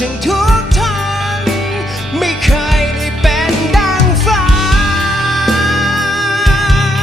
ฉันทุกทางไม่เคยได้เป็นดังฝั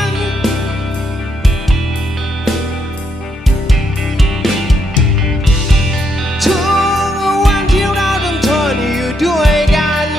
นทุกวันที่เราต้องทนอยู่ด้วยกัน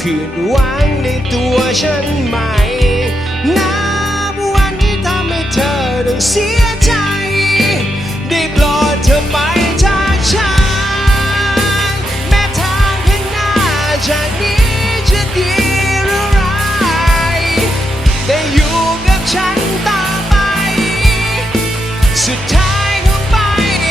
ผิดหวังในตัวฉันมา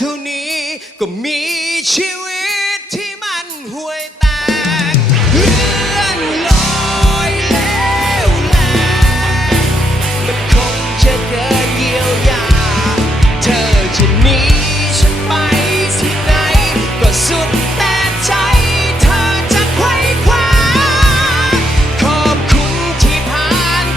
เท่านี้ก็มีชีวิต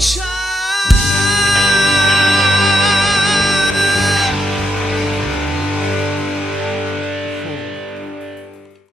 sunshine.